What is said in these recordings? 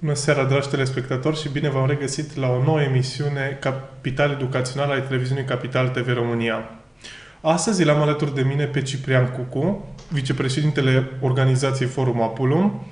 Bună seara, dragi telespectatori, și bine v-am regăsit la o nouă emisiune Capital Educațional ai televiziunii Capital TV România. Astăzi l-am alături de mine pe Ciprian Cucu, vicepreședintele organizației Forum Apulum,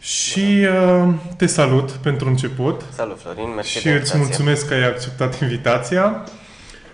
și uh, te salut pentru început. Salut, Florin, mersi Și îți mulțumesc că ai acceptat invitația.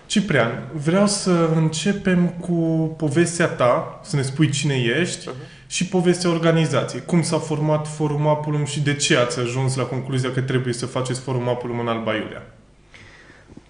Ciprian, vreau să începem cu povestea ta, să ne spui cine ești uh-huh. Și povestea organizației. Cum s-a format Forum Apulum și de ce ați ajuns la concluzia că trebuie să faceți Forum Apulum în Alba Iulia?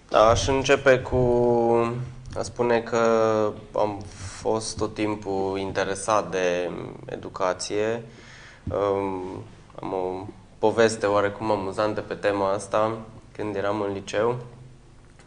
Da, aș începe cu a spune că am fost tot timpul interesat de educație. Am o poveste oarecum amuzantă pe tema asta. Când eram în liceu,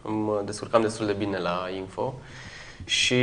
mă descurcam destul de bine la info și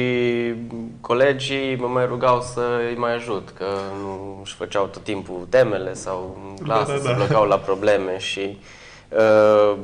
colegii mă mai rugau să îi mai ajut, că nu își făceau tot timpul temele sau în clasă da, da, da. se blocau la probleme și uh,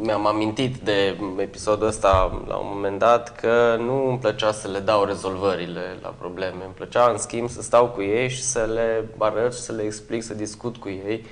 mi-am amintit de episodul ăsta la un moment dat că nu îmi plăcea să le dau rezolvările la probleme. Îmi plăcea, în schimb, să stau cu ei și să le arăt și să le explic, să discut cu ei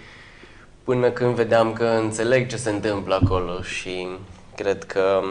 până când vedeam că înțeleg ce se întâmplă acolo și cred că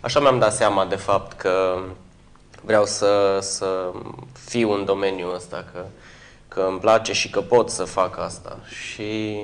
așa mi-am dat seama de fapt că vreau să, să fiu în domeniul ăsta, că, că îmi place și că pot să fac asta. Și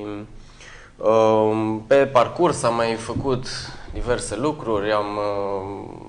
uh, pe parcurs am mai făcut diverse lucruri, am uh,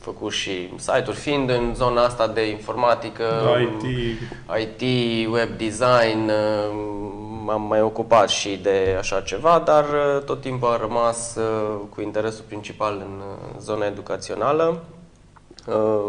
făcut și site-uri, fiind în zona asta de informatică, IT, IT web design, uh, m-am mai ocupat și de așa ceva, dar uh, tot timpul am rămas uh, cu interesul principal în uh, zona educațională.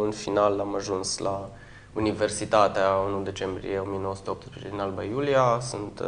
În final am ajuns la Universitatea 1 decembrie 1918 din Alba Iulia. Sunt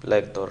lector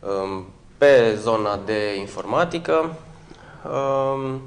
um, pe zona de informatică um,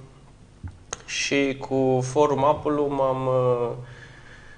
și cu Forum Apulum am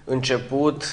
început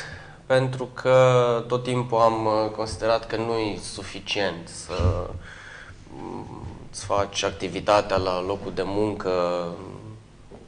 pentru că tot timpul am uh, considerat că nu e suficient să mm, îți faci activitatea la locul de muncă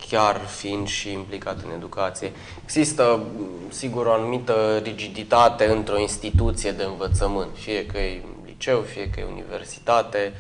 chiar fiind și implicat în educație. Există, mm, sigur, o anumită rigiditate într-o instituție de învățământ, fie că e liceu, fie că e universitate,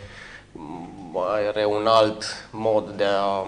mm, are un alt mod de a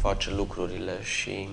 face lucrurile și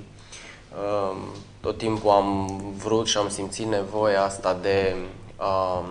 um, tot timpul am vrut și am simțit nevoia asta de a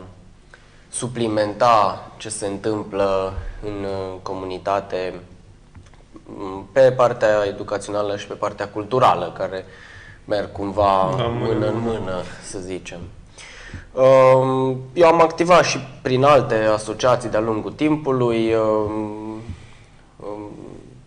suplimenta ce se întâmplă în comunitate pe partea educațională și pe partea culturală, care merg cumva da, mână în mână, să zicem. Um, eu am activat și prin alte asociații de-a lungul timpului. Um, um,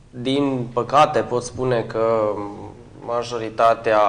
din păcate pot spune că majoritatea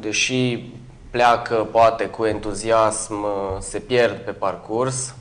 deși pleacă poate cu entuziasm, se pierd pe parcurs.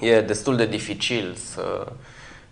E destul de dificil să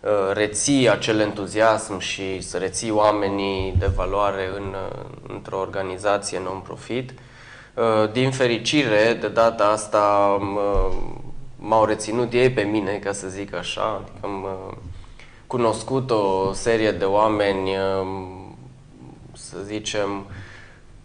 uh, reții acel entuziasm și să reții oamenii de valoare în, uh, într-o organizație non-profit. Uh, din fericire, de data asta m-au reținut ei pe mine, ca să zic așa. Adică am cunoscut o serie de oameni, să zicem,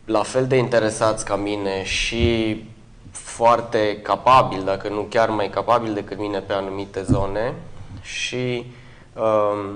la fel de interesați ca mine și foarte capabili, dacă nu chiar mai capabili decât mine pe anumite zone și um,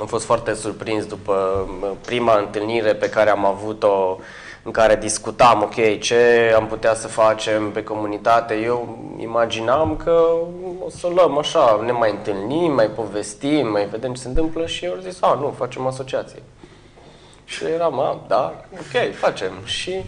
am fost foarte surprins după prima întâlnire pe care am avut-o în care discutam, ok, ce am putea să facem pe comunitate. Eu imaginam că o să luăm așa, ne mai întâlnim, mai povestim, mai vedem ce se întâmplă și eu zis, a, nu, facem asociație. Și eram, a, da, ok, facem. Și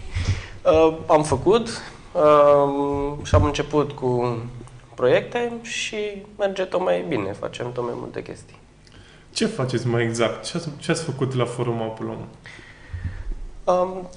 uh, am făcut uh, și am început cu proiecte și merge tot mai bine, facem tot mai multe chestii. Ce faceți mai exact? Ce ați, ce ați făcut la Forum Apulum? Um,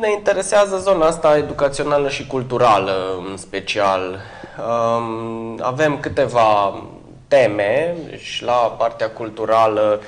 ne interesează zona asta educațională și culturală în special. Um, avem câteva teme și la partea culturală uh,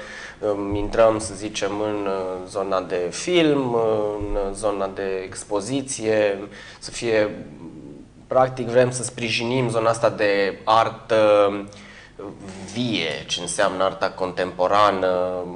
intrăm, să zicem, în uh, zona de film, în zona de expoziție, să fie, practic vrem să sprijinim zona asta de artă vie, ce înseamnă arta contemporană,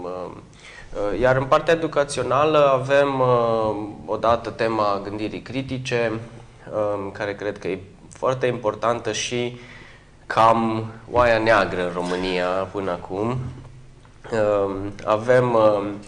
uh, iar în partea educațională avem uh, odată tema gândirii critice, care cred că e foarte importantă și cam oaia neagră în România până acum. Um, avem, um,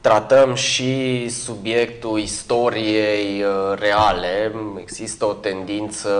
tratăm și subiectul istoriei uh, reale. Există o tendință,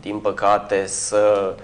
din păcate, să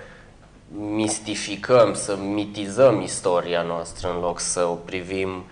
mistificăm, să mitizăm istoria noastră în loc să o privim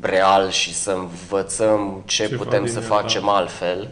real și să învățăm ce, ce putem să facem da. altfel.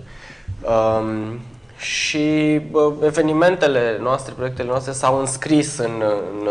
Um, și bă, evenimentele noastre, proiectele noastre s-au înscris în, în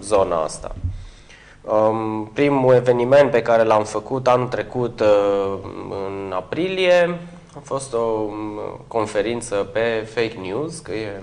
zona asta. Um, primul eveniment pe care l-am făcut anul trecut uh, în aprilie a fost o um, conferință pe fake news, că e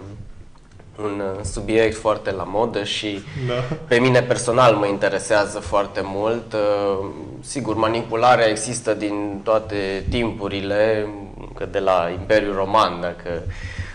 un uh, subiect foarte la modă și da. pe mine personal mă interesează foarte mult. Uh, sigur, manipularea există din toate timpurile, că de la Imperiul Roman, dacă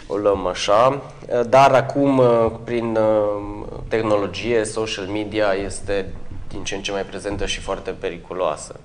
o luăm așa, uh, dar acum prin tehnologie, social media este din ce în ce mai prezentă și foarte periculoasă.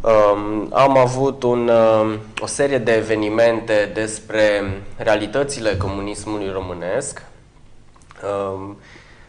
Um, am avut un, um, o serie de evenimente despre realitățile comunismului românesc. Um,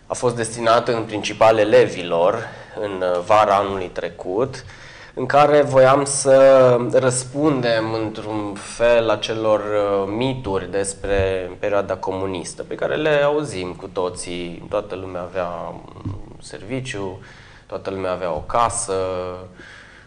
a fost destinată în principal elevilor în uh, vara anului trecut, în care voiam să răspundem într-un fel acelor uh, mituri despre perioada comunistă, pe care le auzim cu toții. Toată lumea avea un serviciu, toată lumea avea o casă,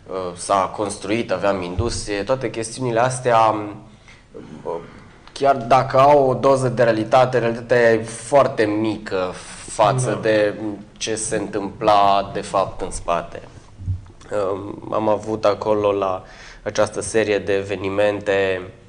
Uh, s-a construit, aveam industrie, toate chestiunile astea, uh, chiar dacă au o doză de realitate, realitatea e foarte mică față da. de ce se întâmpla de fapt în spate. Um, am avut acolo la această serie de evenimente uh,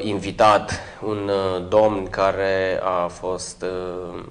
invitat un domn care a fost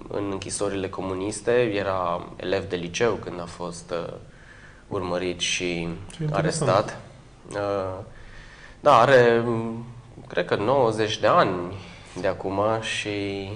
în închisorile comuniste, era elev de liceu când a fost urmărit și arestat. Uh, da, are, cred că 90 de ani de acum și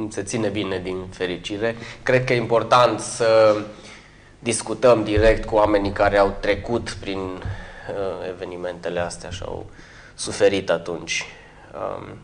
um, se ține bine din fericire. Cred că e important să discutăm direct cu oamenii care au trecut prin uh, evenimentele astea și au suferit atunci. Um,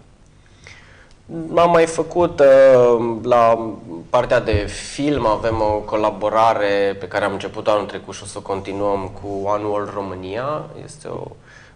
am mai făcut uh, la partea de film, avem o colaborare pe care am început anul trecut și o să o continuăm cu Anual România. Este o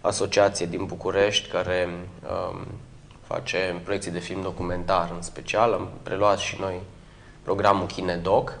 asociație din București care um, face proiecții de film documentar în special. Am preluat și noi programul Kinedoc,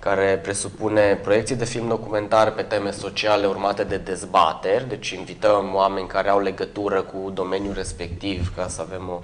care presupune proiecții de film documentar pe teme sociale urmate de dezbateri. Deci invităm oameni care au legătură cu domeniul respectiv ca să avem o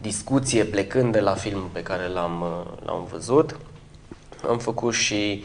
discuție plecând de la filmul pe care l-am, uh, l-am văzut. Am făcut și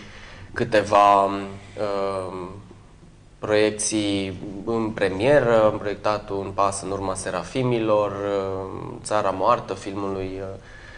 câteva uh, proiecții în premieră, am proiectat un pas în urma Serafimilor, uh, Țara Moartă, filmului uh,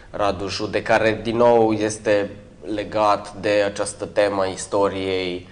Radu Jude, care din nou este legat de această temă a istoriei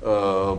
uh,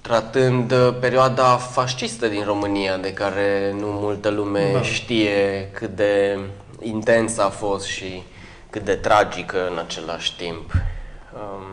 tratând uh, perioada fascistă din România, de care nu multă lume da. știe cât de intensă a fost și cât de tragică în același timp. Um,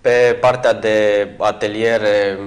pe partea de ateliere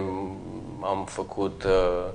am făcut uh,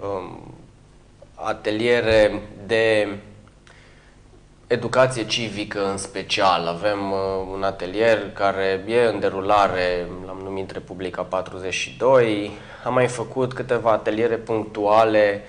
um, ateliere de educație civică în special. Avem uh, un atelier care e în derulare, l-am numit Republica 42. Am mai făcut câteva ateliere punctuale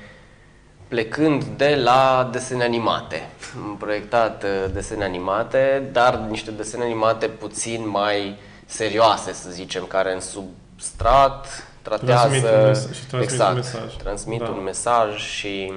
plecând de la desene animate. Am proiectat uh, desene animate, dar niște desene animate puțin mai serioase, să zicem, care în substrat tratează... Transmit un mes- și transmit exact, un mesaj. Transmit da. un mesaj și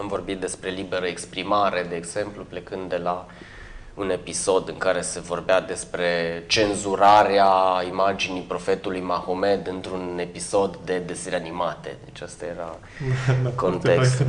am vorbit despre liberă exprimare, de exemplu, plecând de la un episod în care se vorbea despre cenzurarea imaginii profetului Mahomed într-un episod de desene animate. Deci asta era da, contextul.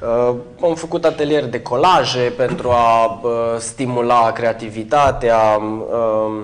Uh, am făcut atelier de colaje pentru a uh, stimula creativitatea. Uh,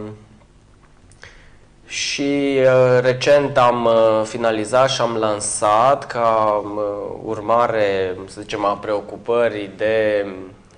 și uh, recent am uh, finalizat și am lansat ca uh, urmare, să zicem, a preocupării de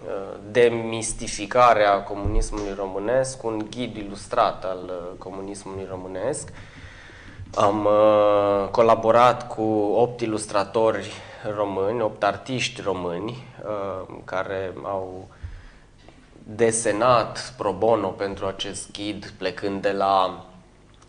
uh, demistificarea comunismului românesc, un ghid ilustrat al uh, comunismului românesc. Am uh, colaborat cu opt ilustratori români, opt artiști români uh, care au desenat pro bono pentru acest ghid, plecând de la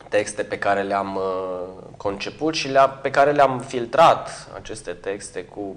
texte pe care le-am uh, conceput și le pe care le-am filtrat aceste texte cu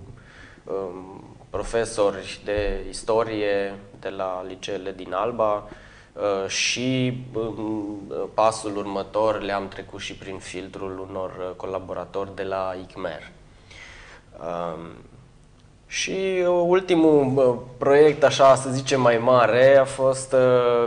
um, profesori de istorie de la liceele din Alba uh, și um, pasul următor le-am trecut și prin filtrul unor uh, colaboratori de la ICMER. Um, și ultimul proiect, așa să zicem, mai mare a fost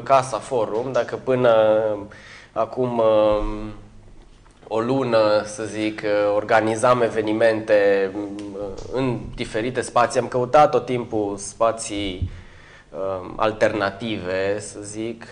Casa Forum, dacă până acum um, o lună, să zic, organizam evenimente um, în diferite spații. Am căutat tot timpul spații um, alternative, să zic.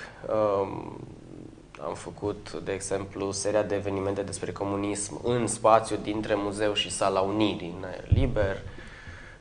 Am făcut, de exemplu, seria de evenimente despre comunism în spațiu dintre muzeu și Sala Unirii, în aer liber.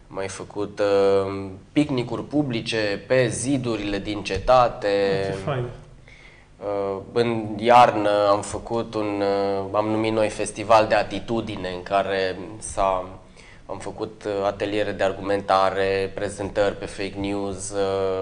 Am mai făcut uh, picnicuri publice pe zidurile din cetate. Ce fain. Uh, în iarnă am făcut un, uh, am numit noi festival de atitudine în care s-a, am făcut uh, ateliere de argumentare, prezentări pe fake news,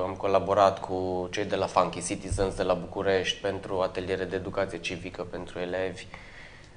am colaborat cu cei de la Funky Citizens de la București pentru ateliere de educație civică pentru elevi.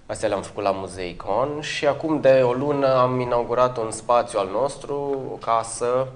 Astea le-am făcut la Muzeicon și acum de o lună am inaugurat un spațiu al nostru, o casă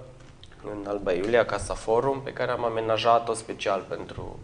în Alba Iulia, Casa Forum, pe care am amenajat-o special pentru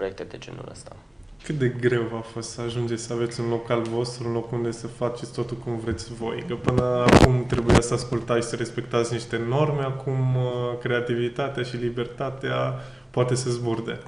proiecte de genul ăsta. Cât de greu a fost să ajungeți să aveți un loc al vostru, un loc unde să faceți totul cum vreți voi? Că până acum trebuia să ascultați și să respectați niște norme, acum uh, creativitatea și libertatea poate să zburde.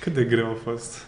Cât de greu a fost?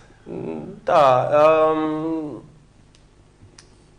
Da, um,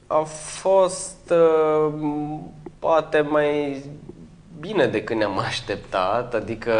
a fost uh, poate mai bine decât ne-am așteptat, adică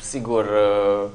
sigur uh,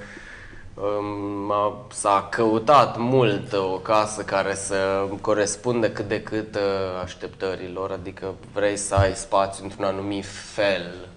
s-a căutat mult o casă care să corespundă cât de cât uh, așteptărilor, adică vrei să ai spațiu într-un anumit fel,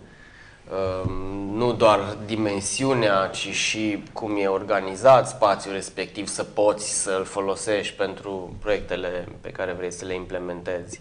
um, nu doar dimensiunea, ci și cum e organizat spațiul respectiv, să poți să-l folosești pentru proiectele pe care vrei să le implementezi.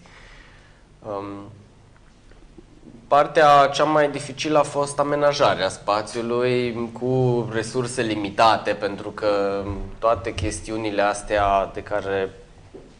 Um, Partea cea mai dificilă a fost amenajarea spațiului cu resurse limitate, pentru că toate chestiunile astea de care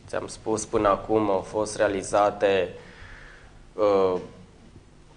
ți-am spus până acum au fost realizate uh,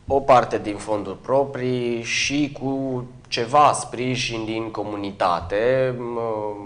o parte din fonduri proprii și cu ceva sprijin din comunitate. Uh,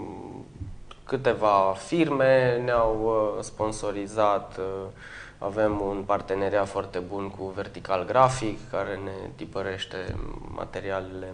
câteva firme ne-au uh, sponsorizat uh, avem un parteneriat foarte bun cu Vertical Grafic, care ne tipărește materialele.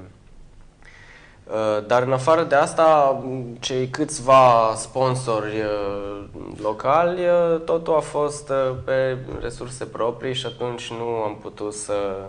Uh, dar în afară de asta, cei câțiva sponsori uh, locali, uh, totul a fost pe resurse proprii și atunci nu am putut să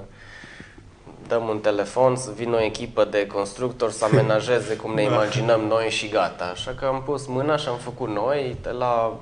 dăm un telefon, să vină o echipă de constructori să amenajeze cum ne da. imaginăm noi și gata. Așa că am pus mâna și am făcut noi, de la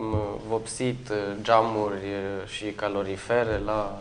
vopsit geamuri și calorifere, la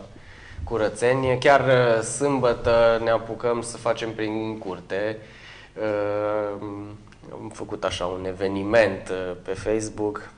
curățenie. Chiar sâmbătă ne apucăm să facem prin curte. Am făcut așa un eveniment pe Facebook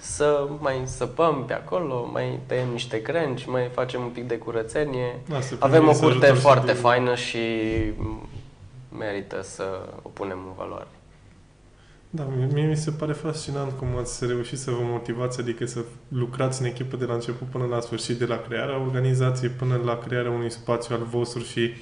să mai săpăm pe acolo, mai tăiem niște crengi, mai facem un pic de curățenie. Da, Avem o curte foarte faină și merită să o punem în valoare. Da, mie mi se pare fascinant cum ați reușit să vă motivați, adică să lucrați în echipă de la început până la sfârșit, de la crearea organizației până la crearea unui spațiu al vostru și uh,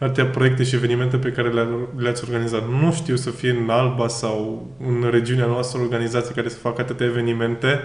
atâtea proiecte și evenimente pe care le, ați organizat. Nu știu să fie în Alba sau în regiunea noastră organizații care să facă atâtea evenimente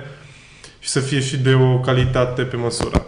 și să fie și de o calitate pe măsură.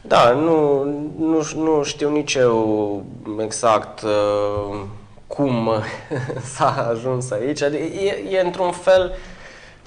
Da, nu, nu, nu știu nici eu exact uh, cum s-a ajuns aici. Adică e, e într-un fel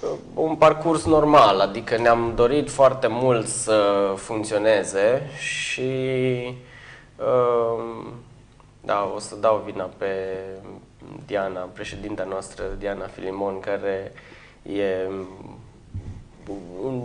uh, un parcurs normal, adică ne-am dorit foarte mult să funcționeze și Ehm, da, o să dau vina pe Diana, președinta noastră, Diana Filimon, care e un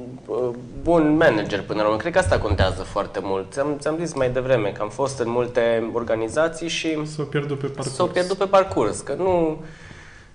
bun manager până la urmă. Cred că asta contează foarte mult. Ți-am, ți-am zis mai devreme că am fost în multe organizații și... S-o pierdut pe parcurs. S-o pierdut pe parcurs, că nu...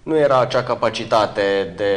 nu era acea capacitate de,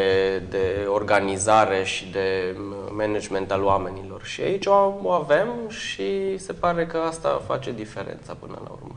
de organizare și de management al oamenilor. Și aici o, o avem și se pare că asta face diferența până la urmă.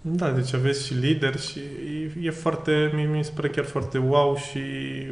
Da, deci aveți și lider și e, e foarte, mi, mi se pare chiar foarte wow și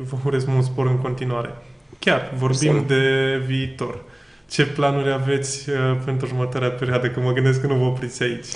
vă urez mult spor în continuare. Chiar, vorbim Sim. de viitor. Ce planuri aveți uh, pentru următoarea perioadă? Că mă gândesc că nu vă opriți aici.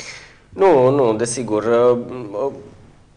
Nu, nu, desigur.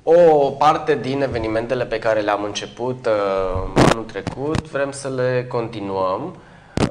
Uh, uh, o parte din evenimentele pe care le-am început uh, anul trecut vrem să le continuăm.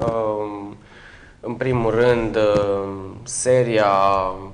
Uh, în primul rând, uh, seria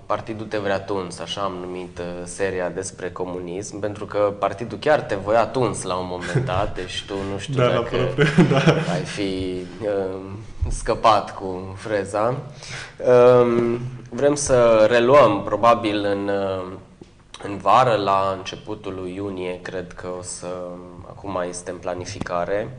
Partidul te vrea tuns, așa am numit uh, seria despre comunism, pentru că partidul chiar te voia tuns la un moment dat, deci tu nu știu da, dacă da. ai fi uh, scăpat cu freza. Uh, vrem să reluăm, probabil în, uh, în vară, la începutul lui iunie, cred că o să, acum este în planificare,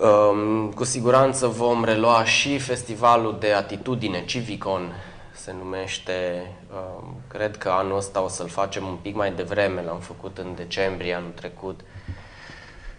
Um, cu siguranță vom relua și festivalul de atitudine Civicon, se numește. Um, cred că anul ăsta o să-l facem un pic mai devreme, l-am făcut în decembrie anul trecut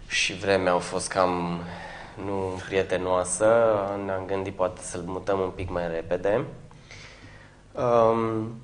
și vremea a fost cam nu prietenoasă, ne-am gândit poate să-l mutăm un pic mai repede. Um,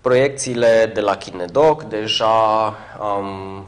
proiecțiile de la Kinedoc deja am um,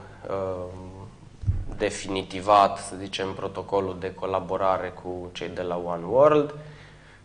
definitivat, să zicem, protocolul de colaborare cu cei de la One World.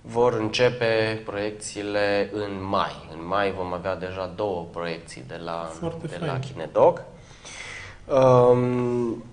Vor începe proiecțiile în mai. În mai vom avea deja două proiecții de la, de la Kinedoc. Um,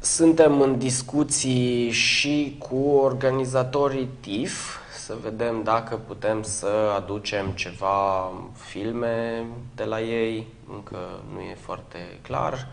suntem în discuții și cu organizatorii TIF să vedem dacă putem să aducem ceva filme de la ei, încă nu e foarte clar.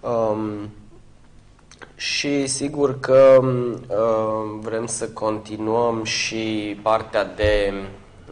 Um, și sigur că uh, vrem să continuăm și partea de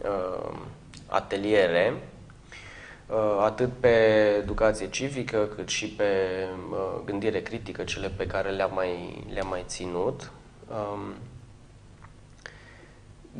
uh, ateliere, uh, atât pe educație civică, cât și pe uh, gândire critică, cele pe care le-am mai, le mai ținut. Um,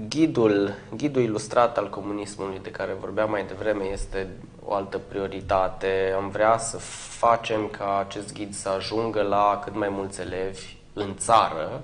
ghidul, ghidul ilustrat al comunismului de care vorbeam mai devreme este o altă prioritate. Am vrea să facem ca acest ghid să ajungă la cât mai mulți elevi în țară.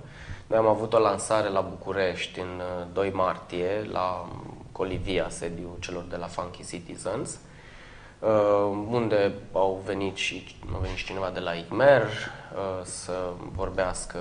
Noi am avut o lansare la București în 2 uh, martie, la Colivia, sediu celor de la Funky Citizens, uh, unde au venit și, au venit și cineva de la IGMER uh, să vorbească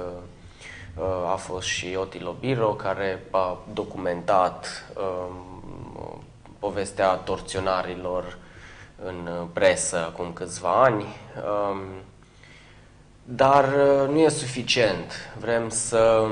a fost și Otilo Biro, care a documentat um, povestea torționarilor în presă acum câțiva ani. Um, dar uh, nu e suficient. Vrem să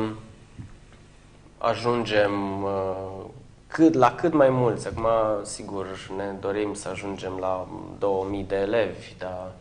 ajungem uh, cât, la cât mai mulți. Acum, sigur, ne dorim să ajungem la 2000 de elevi, dar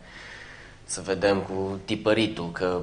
să vedem cu tipăritul că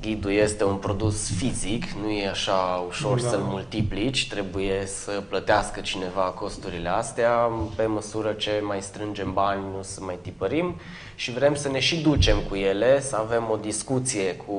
ghidul este un produs fizic, nu e așa ușor da. să-l multiplici, trebuie să plătească cineva costurile astea, pe măsură ce mai strângem bani nu să mai tipărim și vrem să ne și ducem cu ele, să avem o discuție cu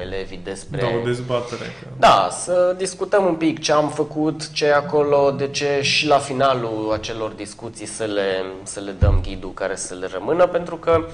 elevii despre... Da, o dezbatere. Da, să discutăm un pic ce am făcut, ce e acolo, de ce și la finalul acelor discuții să le, să le dăm ghidul care să le rămână, pentru că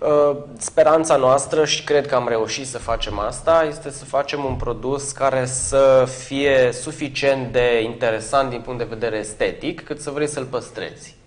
Uh, speranța noastră și cred că am reușit să facem asta este să facem un produs care să fie suficient de interesant din punct de vedere estetic, cât să vrei să-l păstrezi.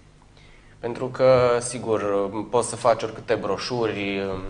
Pentru că, sigur, poți să faci oricâte broșuri um,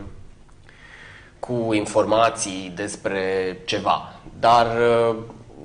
cu informații despre ceva, dar uh,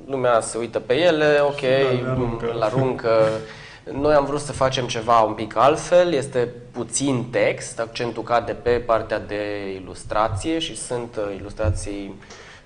lumea se uită pe ele, ok, da, la aruncă. Noi am vrut să facem ceva un pic altfel, este puțin text, accentul cade pe partea de ilustrație și sunt uh, ilustrații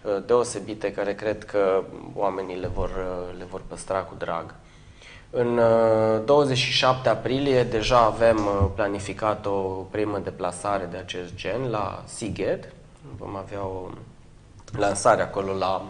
uh, deosebite care cred că oamenii le vor, uh, le vor păstra cu drag. În 27 aprilie deja avem planificat o primă deplasare de acest gen la Sighet. Vom avea o lansare acolo la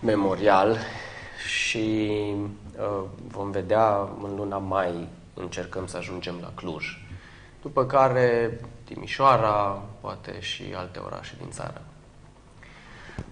Memorial și Uh, vom vedea în luna mai, încercăm să ajungem la Cluj. După care Timișoara, poate și alte orașe din țară.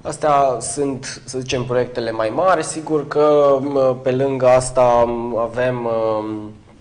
Astea sunt, să zicem, proiectele mai mari. Sigur că pe lângă asta avem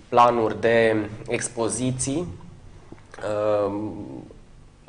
planuri de expoziții.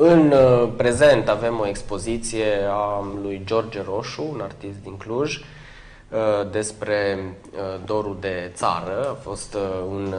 În uh, prezent avem o expoziție a lui George Roșu, un artist din Cluj, uh, despre uh, dorul de țară. A fost un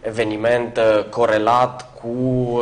eveniment corelat cu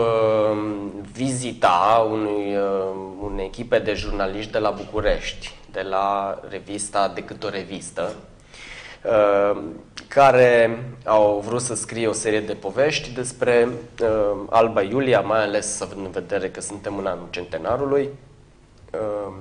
vizita unui, unei echipe de jurnaliști de la București, de la revista Decât o revistă, care au vrut să scrie o serie de povești despre uh, Alba Iulia, mai ales având în vedere că suntem în anul centenarului. Uh,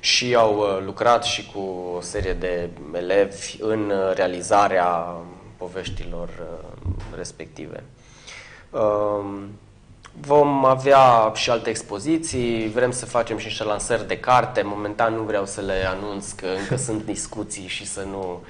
și au uh, lucrat și cu o serie de elevi în uh, realizarea poveștilor uh, respective. Uh, Vom avea și alte expoziții, vrem să facem și niște lansări de carte. Momentan nu vreau să le anunț că încă sunt discuții și să nu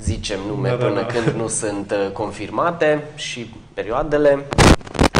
zicem nume da, da, până da. când nu sunt uh, confirmate și perioadele.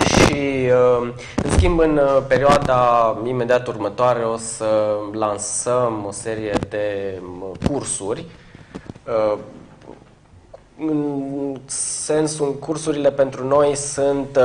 Și, uh, în schimb, în uh, perioada imediat următoare o să lansăm o serie de cursuri în sensul, cursurile pentru noi sunt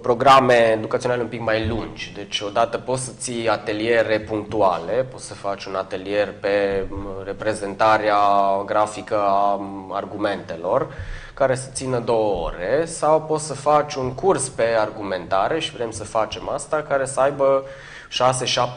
programe educaționale un pic mai lungi. Deci, odată poți să ții ateliere punctuale, poți să faci un atelier pe reprezentarea grafică a argumentelor, care să țină două ore, sau poți să faci un curs pe argumentare și vrem să facem asta, care să aibă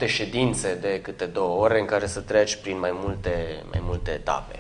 6-7 ședințe de câte două ore în care să treci prin mai multe, mai multe etape.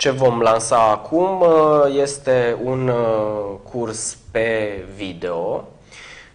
Ce vom lansa acum uh, este un uh, curs pe video,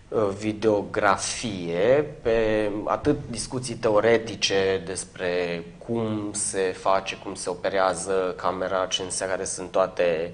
uh, videografie, pe atât discuții teoretice despre cum se face, cum se operează camera, ce înseamnă, care sunt toate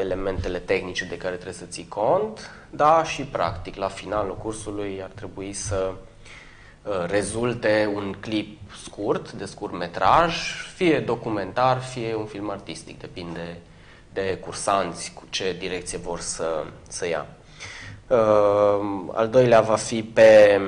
elementele tehnice de care trebuie să ții cont, da, și practic, la finalul cursului ar trebui să Uh, rezulte un clip scurt, de scurt metraj, fie documentar, fie un film artistic, depinde de cursanți cu ce direcție vor să, să ia. Uh, al doilea va fi pe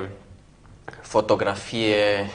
fotografie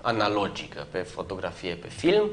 analogică, pe fotografie pe film.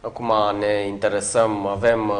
Acum ne interesăm, avem uh,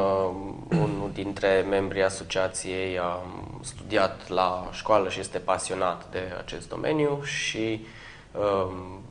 unul dintre membrii asociației, a studiat la școală și este pasionat de acest domeniu și Ehm,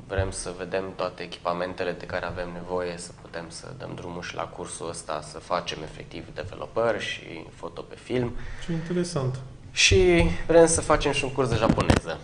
vrem să vedem toate echipamentele de care avem nevoie, să putem să dăm drumul și la cursul ăsta, să facem efectiv developări și foto pe film. Ce interesant! Și vrem să facem și un curs de japoneză.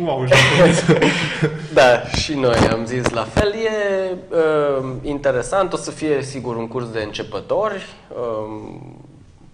Wow, japoneză! da, și noi am zis la fel. E uh, interesant, o să fie sigur un curs de începători, uh,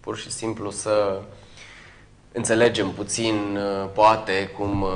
pur și simplu să înțelegem puțin, uh, poate, cum uh,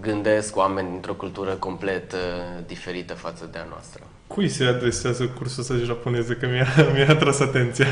gândesc oameni dintr-o cultură complet uh, diferită față de a noastră. Cui se adresează cursul ăsta japoneză? Că mi-a, mi-a atras atenția.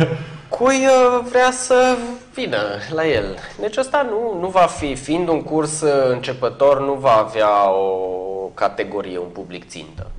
Cui vrea să vină la el. Deci ăsta nu, nu va fi, fiind un curs începător, nu va avea o categorie, un public țintă.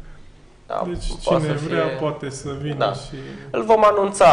Da, deci cine să vrea fie... poate să vină da. și... Îl vom anunța.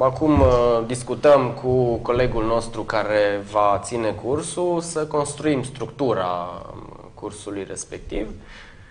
Acum uh, discutăm cu colegul nostru care va ține cursul să construim structura um, cursului respectiv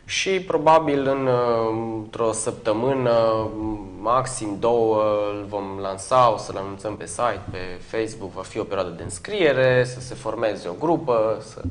și probabil în, uh, într-o săptămână, maxim două, îl vom lansa, o să-l anunțăm pe site, pe Facebook, va fi o perioadă de înscriere, să se formeze o grupă, să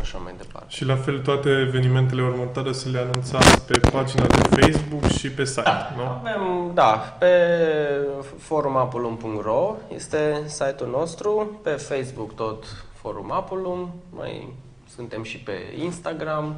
așa mai departe. Și la fel toate evenimentele următoare să le anunțați pe pagina de Facebook și pe site, da, nu? Avem, da, pe forumapulum.ro este site-ul nostru, pe Facebook tot forumapulum, mai suntem și pe Instagram,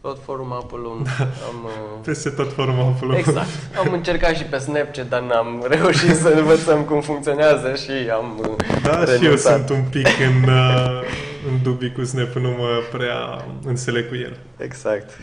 tot Forum Apollo. Da. Am, uh... Peste tot Forum Apollo. Exact. Am încercat și pe Snapchat, dar n-am reușit să învățăm cum funcționează și am uh, Da, renunțat. și eu sunt un pic în, uh, în dubii cu Snap, nu mă prea înțeleg cu el. Exact.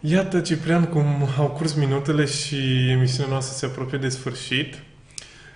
Iată, Ciprian, cum au curs minutele și emisiunea noastră se apropie de sfârșit.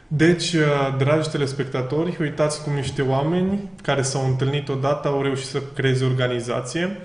Deci, uh, dragi telespectatori, uitați cum niște oameni care s-au întâlnit odată au reușit să creeze organizație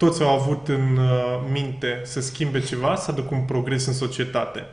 toți au avut în uh, minte să schimbe ceva, să aducă un progres în societate.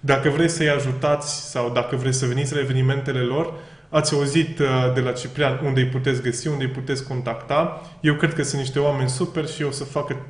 Dacă vreți să-i ajutați sau dacă vreți să veniți la evenimentele lor, ați auzit uh, de la Ciprian unde îi puteți găsi, unde îi puteți contacta. Eu cred că sunt niște oameni super și o să facă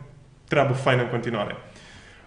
treabă faină în continuare.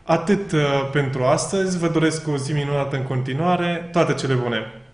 Atât uh, pentru astăzi. Vă doresc o zi minunată în continuare. Toate cele bune!